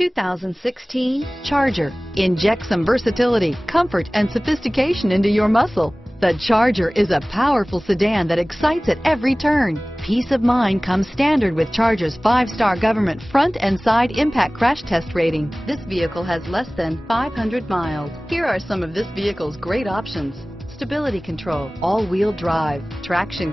2016 Charger. Inject some versatility, comfort, and sophistication into your muscle. The Charger is a powerful sedan that excites at every turn. Peace of mind comes standard with Charger's five-star government front and side impact crash test rating. This vehicle has less than 500 miles. Here are some of this vehicle's great options. Stability control, all-wheel drive, traction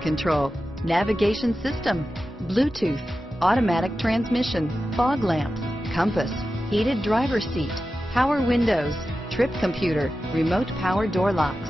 control, navigation system, Bluetooth, automatic transmission, fog lamps, compass, heated driver seat, power windows, trip computer, remote power door locks,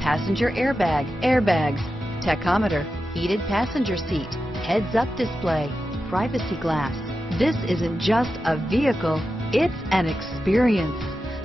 passenger airbag, airbags, tachometer, heated passenger seat, heads-up display, privacy glass. This isn't just a vehicle, it's an experience.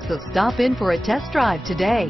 So stop in for a test drive today.